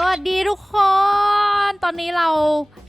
สวัสดีทุกคน ตอนนี้เรา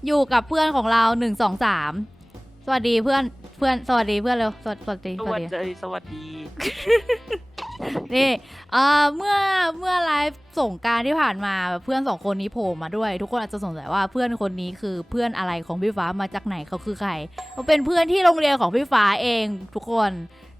อยู่กับเพื่อนของเราหนึ่งสองสามสวัสดีเพื่อนเพื่อนสวัสดีเพื่อนเร็วสวัสสวัสดีสสวัวัสสดีดีสวัสดี นี่เอ่อเมื่อเมื่อไลฟ์ส่งกรารที่ผ่านมาเพื่อนสองคนนี้โผล่มาด้วย ทุกคนอาจจะสงสัยว่าเพื่อนคนนี้คือเพื่อนอะไรของพี่ฟ้ามาจากไหนเขาคือใครเขาเป็นเพื่อนที่โรงเรียนของพี่ฟ้าเองทุกคน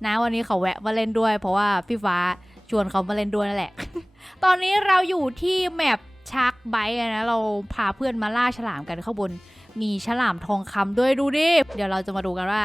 นะวันนี้เขาแวะมาเล่นด้วย เพราะว่าพี่ฟ้าชวนเขามาเล่นด้วยนั่นแหละ ตอนนี้เราอยู่ที่แมป ชักไบค์อะนะเราพาเพื่อนมาล่าฉลามกันข้างบน มีฉลามทองคำด้วยดูดิ เดี๋ยวเราจะมาดูกันว่า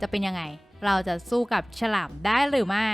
จะเป็นยังไง เราจะสู้กับฉลามได้หรือไม่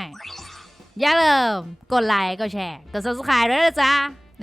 อย่าลืมกดไลค์กดแชร์กด subscribe ด้วยนะจ๊ะ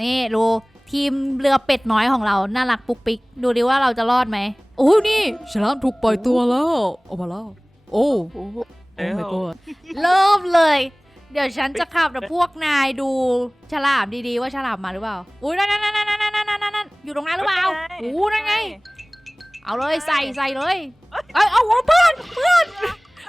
นี่ดูทีมเรือเป็ดน้อยของเรา น่ารักปุกปิก ดูดิว่าเราจะรอดไหมโอ้ยนี่ ฉลามถูกปล่อยตัวแล้วออกมาแล้ว โอ้โอ้โหโอ้ my god เริ่มเลย เดี๋ยวฉันจะขับแต่พวกนายดูฉลามดีๆว่าฉลามมาหรือเปล่า อุ้ยนั่นนั่นนั่นนั่นนั่นนั่นนั่นอยู่ตรงนั้นหรือเปล่าโอ้นั่นไง เอาเลยใส่ใส่เลยเอ้ยเอาเอาเพื่อนเพื่อน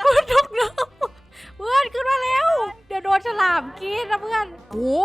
เพื่อนตกน้ำเพื่อนขึ้นมาแล้ว เดี๋ยวโดนฉลามกินนะเพื่อนโอ้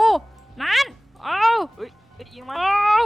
นั่นเอาเอ้ยยิงมันเอา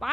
ไป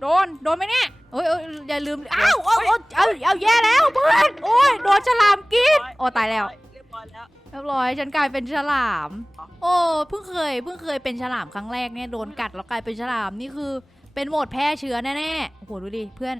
โดนโดนไหมเนี่ยโอ้ยโอ้ยอย่าลืมอ้าวเอาเอาเอาเอาแย่แล้วเพื่อนโอ้ยโดนฉลามกินโอ้ตายแล้วเรียบร้อยแล้ว เรียบร้อยฉันกลายเป็นฉลาม โอ้เพิ่งเคยเพิ่งเคยเป็นฉลามครั้งแรกเนี่ยโดนกัดแล้วกลายเป็นฉลามนี่คือเป็นโหมดแพร่เชื้อแน่ๆโอ้โหดูดิเพื่อน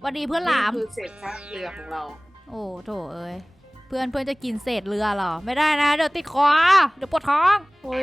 หวันดีเพื่อนหลาม นี่คือเศษซากเรือของเรา โอ้โถเอ้ยเพื่อนเพื่อนจะกินเศษเรือเหรอ ไม่ได้นะ เดี๋ยวติดคอเดี๋ยวปวดท้องโอ้ย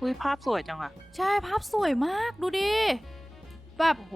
อุ้ยภาพสวยจังอะใช่ภาพสวยมากดูดิแบบโอ้โห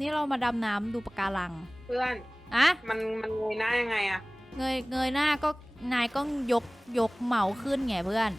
นี่เรามาดำน้ำดูปะการังเพื่อน อะมันมันเงยหน้ายังไงอะเงยเงยหน้าก็ นายก็ยกยกเหมาขึ้นไงเพื่อน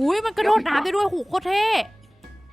อุ้ยมันกระโดดน้ำได้ด้วยหูโคตรเท่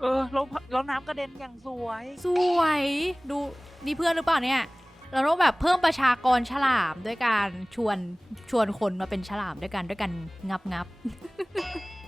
เออแล้วแล้วน้ำกระเด็นอย่างสวย สวยดูนี่เพื่อนหรือเปล่าเนี่ย เราต้องแบบเพิ่มประชากรฉลามด้วยการชวนชวนคนมาเป็นฉลามด้วยกันด้วยกันงับงับ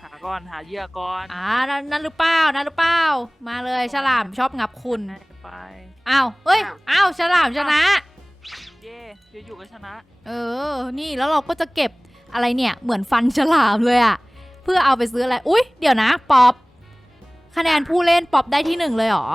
หาก่อนหาเหยื่อก่อนอ่านั่นนั่นหรือเปล่านั่นหรือเปล่ามาเลยฉลามชอบงับคุณไปอ้าวเอ้ยอ้าวฉลามชนะเย่อยู่ๆก็ชนะ เออ นี่แล้วเราก็จะเก็บ อะไรเนี่ยเหมือนฟันฉลามเลยอะเพื่อเอาไปซื้ออะไร อุ้ยเดี๋ยวนะป๊อปคะแนนผู้เล่นป๊อปได้ที่หนึ่งเลยเหรอ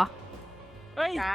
เฮ้ยจ้า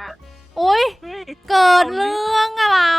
อุ้ยเฮ้ย เกิดเรื่องอะเรา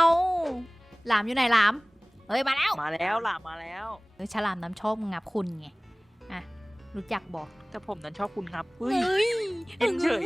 หลามอยู่ไหนหลาม เฮ้ยมาแล้ว มาแล้วล่ะมาแล้วเออฉลามน้ำชอบงับคุณไง อะ รู้จักบอกแต่ผมนั้นชอบคุณครับเฮ้เฮ้ยยเห็นเฉย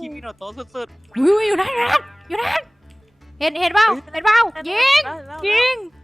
คิมิโนโตะสุดอุ้ยอยู่นั่นอยู่นั่นอยู่นั่นเห็นเห็นเปล่าเฮ้ยเห็นเปล่าๆยิง แล้วแล้วยิงงี้อย่า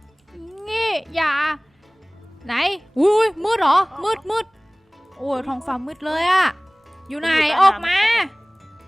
ไหน อุ้ยมืดเหรอ มืดมืดโอ้ยท้องฟ้ามืดเลยอะอยู่ไหน ออกมา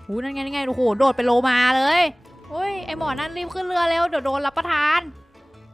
หูนั่นไงนั่นไง โอ้โห โดดไปโลมาเลยโอ้ย ไอหมอนั่นรีบขึ้นเรือเร็ว เดี๋ยวโดนรับประทาน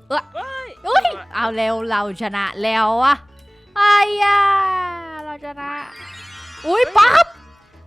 เฮ้ยอุ้ย เอาเร็ว เราชนะแล้วอะไอ้ยาเราชนะ อุ้ยป๊อป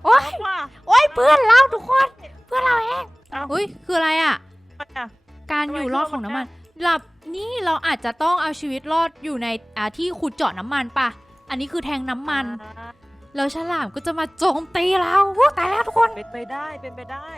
โอ้ยเอาว่ะโอ้ย เพื่อนเราทุกคน เพื่อนเราเองเอ้าอุ้ย คืออะไรอะทำไมอะการทำไมอยู่รอดชอบของน้ำมันมันหลับ นี่เราอาจจะต้องเอาชีวิตรอดอยู่ในอ่าที่ขุดเจาะน้ำมันปะอันนี้คือแทงน้ำมันอ่าแล้วฉลามก็จะมาโจมตีเราโอ้ตายแล้วทุกคน เป็นไปได้เป็นไปได้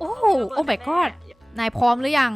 โอ้โหโอ้ my god นายพร้อมหรือยัง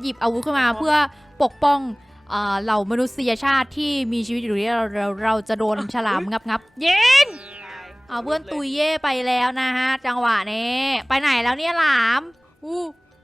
หยิบอาวุธขึ้นมาเพื่อปกป้องเอ่อเหล่ามนุษยชาติที่มีชีวิตอยู่นี้เราเราเราจะโดนฉลามงับงับเย้เอาเพื่อนตุยเย่ไปแล้วนะฮะ จังหวะนี้ ไปไหนแล้วเนี่ยหลามอู้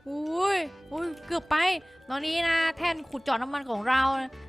อุ้ยอุ้ยเกือบไป ตอนนี้นะแท่นขุดเจาะน้ำมันของเรา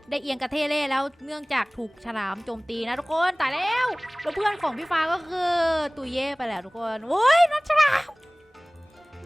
ได้เอียงกระเทเล่แล้วเนื่องจากถูกฉลามโจมตีนะทุกคนตายแล้วแล้วเพื่อนของพี่ฟ้าก็คือตุยเย่ไปแล้วทุกคนโอ้ยนั่นฉลาม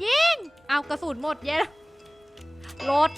ยิงเอากระสุนหมดเย้รถ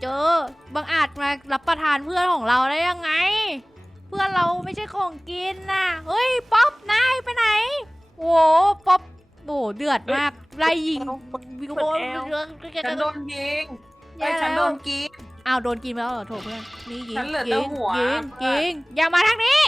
เจอบางอาจมารับประทานเพื่อนของเราได้ยังไง เพื่อนเราไม่ใช่ของกินนะเฮ้ยป๊อปนายไปไหนโอ้ป๊อป โอ้เดือดมาก ไล่ยิงวิโก้ฉันโดนยิงไอ้แย่ยฉันโดแล้วนกิน อ้าวโดนกินไปแล้วเหรอโถเพื่อนนี่ยิงฉันเหลือยิแต่งหัว ยิงเพื่อนยิงอย่ามาทางนี้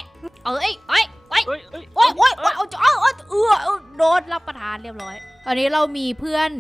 เอ้ยเอ้ยเอ้ย เฮ้ยเฮ้ย โอ้ยโอ้ยโอ้ยเอาเอาเอาเออเออโดนรับประทานเรียบร้อย ตอนนี้เรามีเพื่อน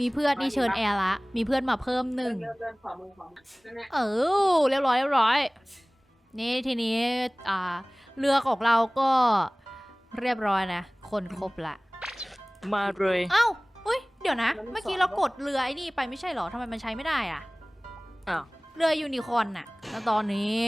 มีเพื่อนนี่เชิญแอร์ละ มีเพื่อนมาเพิ่มหนึ่ง เดินเดินขวามือขวามือนั่นแหละเออเรียบร้อยเรียบร้อย นี่ทีนี้อ่าเรือของเราก็เรียบร้อยนะ คนครบละ มาเลยเอ้าอุ้ยเดี๋ยวนะ เมื่อกี้เรากดเรือไอ้นี่ไปไม่ใช่เหรอทำไมมันใช้ไม่ได้อะอ้าวเรือยูนิคอร์นน่ะแล้วตอนนี้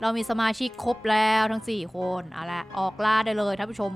เรามีสมาชิกครบแล้วทั้ง4คนเอาละออกล่าได้เลยท่านผู้ชม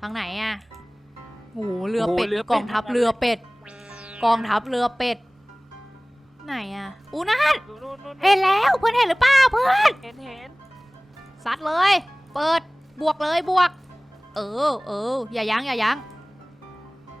ทางไหนอะโอ้โหเรือเป็ดโอ้โหเรือเป็ด กองทัพเรือเป็ด กองทัพเรือเป็ด ไหนอะอู้นะนู่นนู่นนู่นเห็นแล้วเพื่อนเห็นหรือเปล่าเพื่อน เห็นเห็นซัดเลย เปิด บวกเลยบวก เออ เออ อย่ายั้งอย่ายั้ง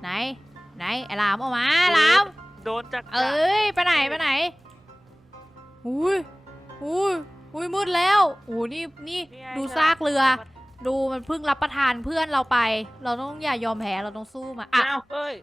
ไหน ไหนไอ้หลามออกมาหลาม โดนจักรเอ้ยไปไหนไปไหนอุ้ยอุ้ยอุ้ยมืดแล้วโอ้นี่นี่นี่ไงดูฉลมซากเรือ ดูมันเพิ่งรับประทานเพื่อนเราไป เราต้องอย่ายอมแพ้เราต้องสู้มาอะอ้าวเอ้ย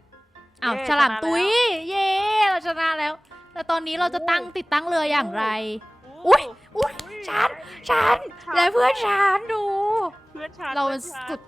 อ้าวเย้ฉลามชนะตุ้ยแล้วเย้เราชนะแล้ว แต่ตอนนี้เราจะตั้งติดตั้งเรืออย่างไรโอ้อุ๊ย อุ๊ยฉัน ฉันและเพื่อนฉันดู เพื่อนฉันเราพื่อนฉันสุด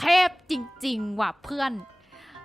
เทพจริง ๆ ว่ะเพื่อน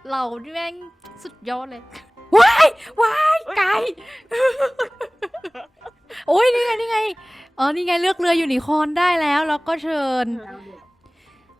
เราแม่งสุดยอดเลย ว้าย ว้ายไกลโอ้ยนี่ไงนี่ไง เออนี่ไงเลือกเรือยูนิคอร์นได้แล้ว แล้วก็เชิญ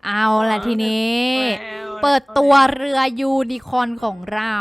เอาละทีนี้แมวเปิดตัวเรือยูนิคอร์นของเรา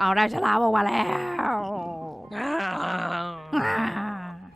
เอาได้ฉลามออกมาแล้วอ้าวอ่า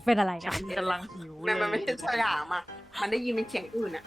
เป็นอะไรฉันกำลังหิวเลแต่ยมันไม่ใช่ฉลามอะ มันได้ยินเป็นเสียงอื่นอะ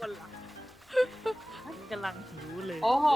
วันหลังฉัน กำลังหิวเลยโอ้โห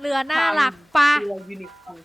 เรือน่ารักปะเรือยูนิคอร์น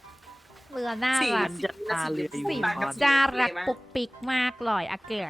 เรือน่าสี รักจะตาเลยสีสีตากับสีน่ารักเลยมั้ยปุกปิกมากเลยอะเกอ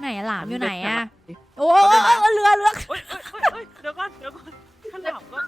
ไหนอะหลามอยู่ไหนอะเฮ้ยโอ้ยเรือเรือเฮ้ยเฮ้ยเฮ้ยเดี๋ยวก่อนเดี๋ยวก่อนฉลามก็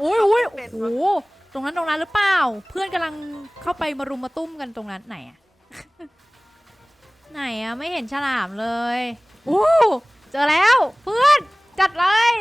โอ้ยโอ้ยโอ้โหตรงนั้นตรงนั้นหรือเปล่า เพื่อนกำลังเข้าไปมารุมมาตุ้มกันตรงนั้นไหนอะ ไหนอะไม่เห็นฉลามเลยโอ้เจอแล้วเพื่อน จัดเลย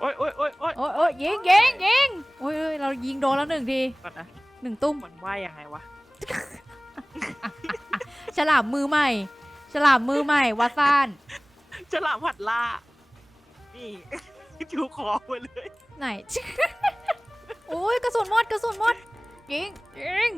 โอ้ยโอ้ยโอ้ยโอ้ยโอ้ยโอ้ยยิงยิงยิงโอ้ยโอ้ยเรายิงโดนแล้วหนึ่งทีก่อนนะหนึ่งตุ้ม มันว่ายยังไงวะฉลามมือใหม่ ฉลามมือใหม่วาซาน ฉลามผัดล่า นี่จูคอไปเลย ไหน โอ้ยกระสุนหมดกระสุนหมดยิงยิง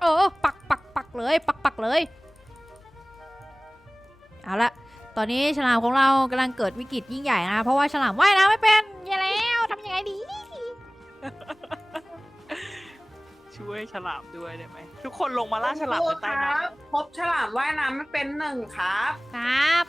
เออปักปักปักเลย ปักปักเลย เอาละ ตอนนี้ฉลามของเรากำลังเกิดวิกฤตยิ่งใหญ่นะ เพราะว่าฉลามว่ายน้ำไม่เป็นแย่แล้วทำยังไงดี ช่วยฉลามด้วยได้ไหมทุกคนลงมาล่าฉลามกันใต้น้ครับพบฉลามว่ายน้ำไม่เป็นหนึ่งครับ ครับ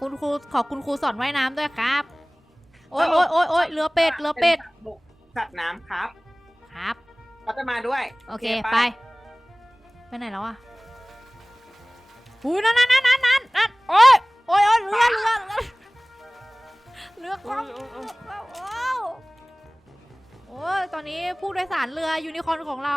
คุณครูขอคุณครูสอนว่ายน้ำด้วยครับ โอ้ยโอ้ยโอ้ยโอ้ยเรือเป็ดเรือเป็ดนสัตว์บกสัตว์น้ำครับครับ เขาจะมาด้วย โอเค ไป ไปไหนแล้วอะ หูนั่นนั่นนั่นนั่นนั่นนั่นโอ้ยโอ้ยโอ้ยเรือเรือเรือเรือำคว่ำโอ้ยโอ้ยโอ้ยโอ้ยโอ้ยตอนนี้ผู้โดยสารเรือยูนิคอร์นของเรา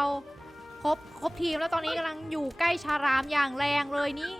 ครบครบทีมแล้วตอนนี้กำลังอยู่ใกล้ชารามอย่างแรงเลยนี่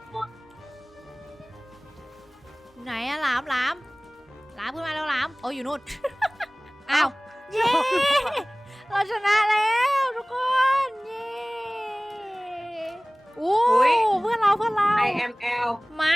ไหนอะหลามหลามหลามขึ้นมาแล้วหลามโอ้ยอยู่นู่นอ้าวเย้เราชนะแล้วทุกคนเย้โอ้อุ๊ย เพื่อนเราเพื่อนเรา I M L มา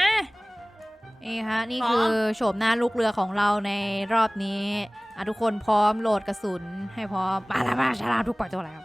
นี่ฮะนี่พร้อม คือโฉมหน้าลูกเรือของเราในรอบนี้อะทุกคนพร้อมโหลดกระสุนให้พร้อมมาแล้วมาฉลามทุกปล่อยตัวแล้ว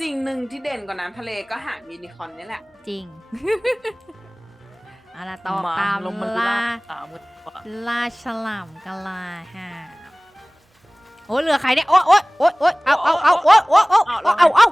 สิ่งหนึ่งที่เด่นกว่าน้ำทะเลก็หางยูนิคอร์นนี่แหละ จริง เอาละต่อมาตามลงมาล่าล่าสามมือก่อนล่าฉลามกันล่าฮะโอ้ยเรือใครเนี่ยโอ้ยโอ้ยโอ้ยโอ้ยเอาเอาเอาโอ้ยโอ้ยโอ้ยเอาเอาเอาเอา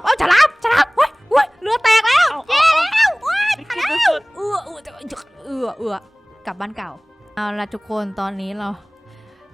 เอาละทุกคนตอนนี้เรา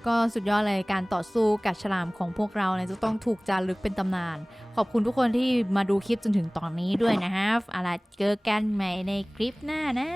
ก็สุดยอดเลยการต่อสู้กับฉลามของพวกเราเนี่ยจะต้องถูกจารึกเป็นตำนาน ขอบคุณทุกคนที่มาดูคลิปจนถึงตอนนี้ด้วยนะฮะเอาล่ะเจอกันใหม่ในคลิปหน้านะ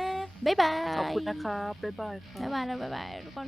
บ๊ายบาย ขอบคุณนะครับบ๊ายบายครับ บ๊ายบายแล้วบ๊ายบายทุกคน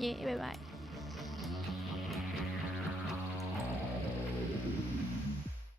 เย้บ๊ายบาย